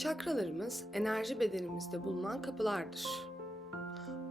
Çakralarımız enerji bedenimizde bulunan kapılardır.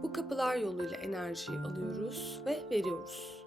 Bu kapılar yoluyla enerjiyi alıyoruz ve veriyoruz.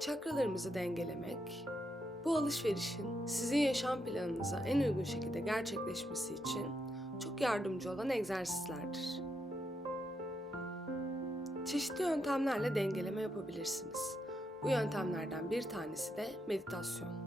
Çakralarımızı dengelemek, bu alışverişin sizin yaşam planınıza en uygun şekilde gerçekleşmesi için çok yardımcı olan egzersizlerdir. Çeşitli yöntemlerle dengeleme yapabilirsiniz. Bu yöntemlerden bir tanesi de meditasyon.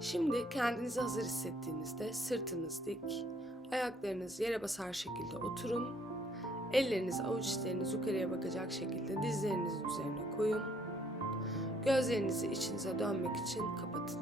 Şimdi kendinizi hazır hissettiğinizde sırtınız dik, ayaklarınız yere basar şekilde oturun, ellerinizi avuç içleriniz yukarıya bakacak şekilde dizlerinizin üzerine koyun, gözlerinizi içinize dönmek için kapatın.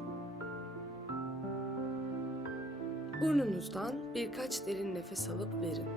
Burnunuzdan birkaç derin nefes alıp verin.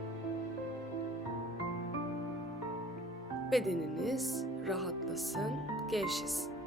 Bedeniniz rahatlasın, gevşesin.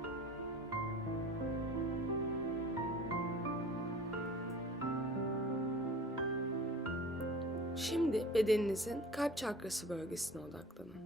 Şimdi bedeninizin kalp çakrası bölgesine odaklanın.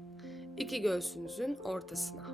İki göğsünüzün ortasına.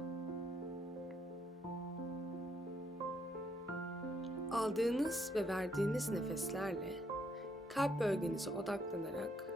Aldığınız ve verdiğiniz nefeslerle kalp bölgenize odaklanarak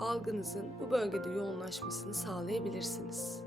algınızın bu bölgede yoğunlaşmasını sağlayabilirsiniz.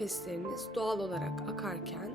Nefesleriniz doğal olarak akarken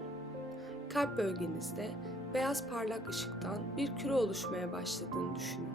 kalp bölgenizde beyaz parlak ışıktan bir küre oluşmaya başladığını düşünün.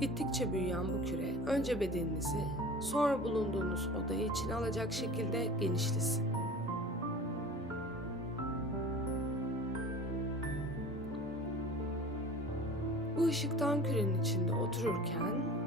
Gittikçe büyüyen bu küre önce bedeninizi, sonra bulunduğunuz odayı içine alacak şekilde genişlesin. Bu ışıktan kürenin içinde otururken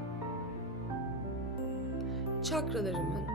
çakralarımın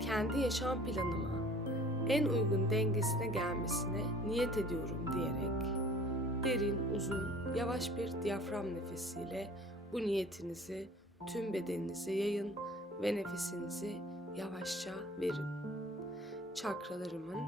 kendi yaşam planıma en uygun dengesine gelmesine niyet ediyorum diyerek derin, uzun, yavaş bir diyafram nefesiyle bu niyetinizi tüm bedeninize yayın ve nefesinizi yavaşça verin. Çakralarımın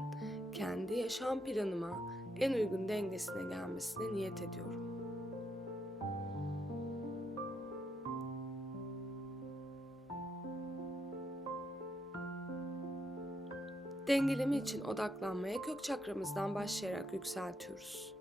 kendi yaşam planıma en uygun dengesine gelmesine niyet ediyorum. Dengeleme için odaklanmaya kök çakramızdan başlayarak yükseltiyoruz.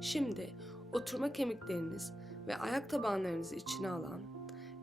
Şimdi oturma kemikleriniz ve ayak tabanlarınızı içine alan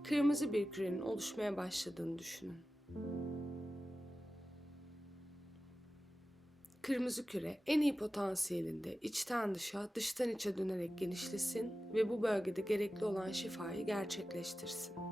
kırmızı bir kürenin oluşmaya başladığını düşünün. Kırmızı küre en iyi potansiyelinde içten dışa, dıştan içe dönerek genişlesin ve bu bölgede gerekli olan şifayı gerçekleştirsin.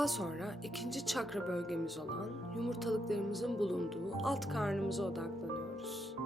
Daha sonra ikinci çakra bölgemiz olan yumurtalıklarımızın bulunduğu alt karnımıza odaklanıyoruz.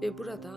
Ve burada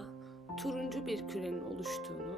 turuncu bir kürenin oluştuğunu,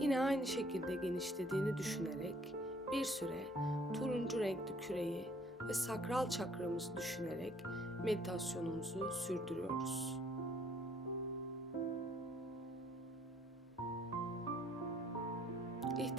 yine aynı şekilde genişlediğini düşünerek bir süre turuncu renkli küreyi ve sakral çakramızı düşünerek meditasyonumuzu sürdürüyoruz.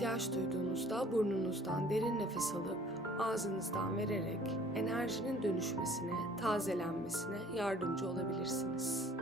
İhtiyaç duyduğunuzda burnunuzdan derin nefes alıp ağzınızdan vererek enerjinin dönüşmesine, tazelenmesine yardımcı olabilirsiniz.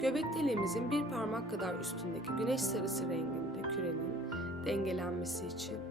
Göbek deliğimizin bir parmak kadar üstündeki güneş sarısı renginde kürenin dengelenmesi için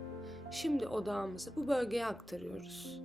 Şimdi odağımızı bu bölgeye aktarıyoruz.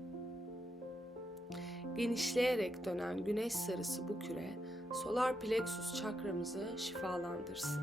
Genişleyerek dönen güneş sarısı bu küre solar plexus çakramızı şifalandırsın.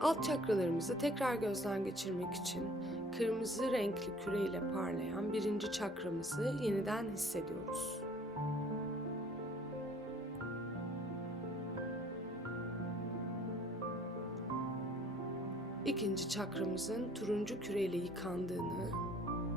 Alt çakralarımızı tekrar gözden geçirmek için kırmızı renkli küre ile parlayan birinci çakramızı yeniden hissediyoruz. ikinci çakramızın turuncu küreyle yıkandığını,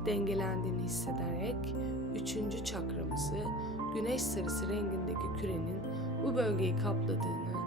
dengelendiğini hissederek üçüncü çakramızı güneş sarısı rengindeki kürenin bu bölgeyi kapladığını,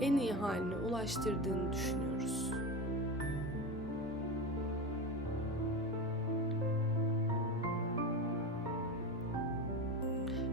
en iyi haline ulaştırdığını düşünüyoruz.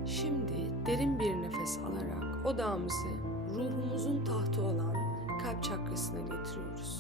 Şimdi derin bir nefes alarak odağımızı ruhumuzun tahtı olan kalp çakrasına getiriyoruz.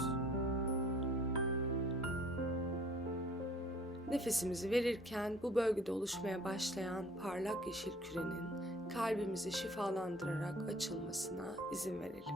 Nefesimizi verirken bu bölgede oluşmaya başlayan parlak yeşil kürenin kalbimizi şifalandırarak açılmasına izin verelim.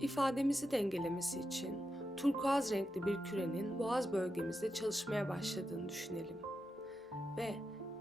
İfademizi dengelemesi için turkuaz renkli bir kürenin boğaz bölgemizde çalışmaya başladığını düşünelim. Ve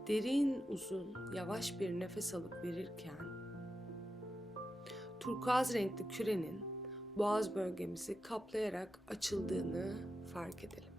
derin, uzun, yavaş bir nefes alıp verirken turkuaz renkli kürenin boğaz bölgemizi kaplayarak açıldığını fark edelim.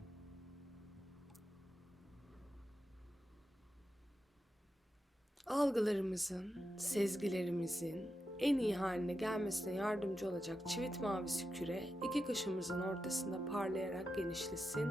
Algılarımızın, sezgilerimizin en iyi haline gelmesine yardımcı olacak çivit mavisi küre iki kaşımızın ortasında parlayarak genişlesin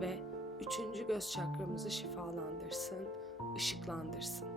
ve üçüncü göz çakramızı şifalandırsın, ışıklandırsın.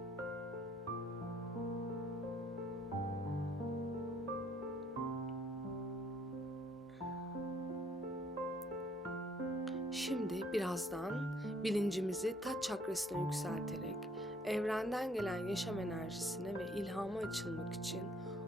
Birazdan bilincimizi taç çakrasına yükselterek evrenden gelen yaşam enerjisine ve ilhama açılmak için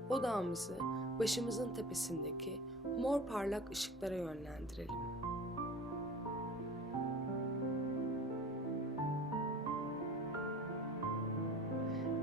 odağımızı başımızın tepesindeki mor parlak ışıklara yönlendirelim.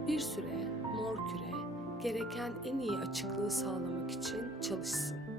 Bir süre mor küre gereken en iyi açıklığı sağlamak için çalışsın.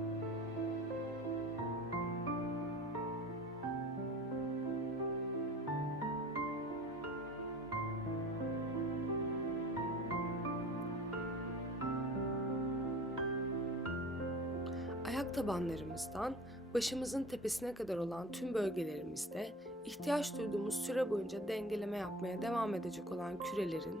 Tabanlarımızdan başımızın tepesine kadar olan tüm bölgelerimizde ihtiyaç duyduğumuz süre boyunca dengeleme yapmaya devam edecek olan kürelerin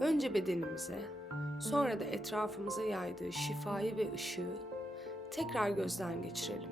önce bedenimize, sonra da etrafımıza yaydığı şifayı ve ışığı tekrar gözden geçirelim.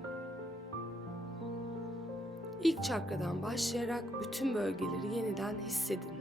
İlk çakradan başlayarak bütün bölgeleri yeniden hissedin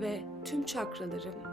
ve tüm çakraların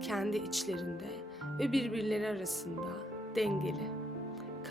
kendi içlerinde ve birbirleri arasında dengeli,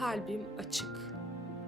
kalbim açık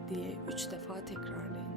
diye üç defa tekrarlayın.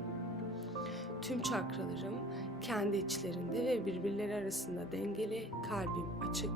Tüm çakralarım kendi içlerinde ve birbirleri arasında dengeli, kalbim açık.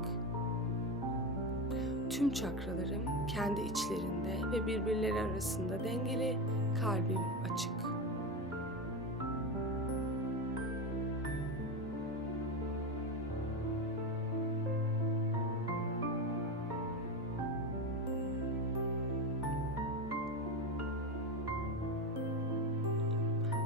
Tüm çakralarım kendi içlerinde ve birbirleri arasında dengeli, kalbim açık.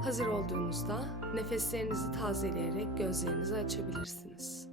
Hazır olduğunuzda nefeslerinizi tazeleyerek gözlerinizi açabilirsiniz.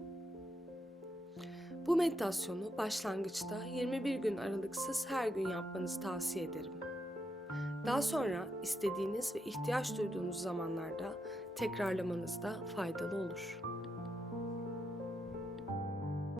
Bu meditasyonu başlangıçta 21 gün aralıksız her gün yapmanızı tavsiye ederim. Daha sonra istediğiniz ve ihtiyaç duyduğunuz zamanlarda tekrarlamanız da faydalı olur.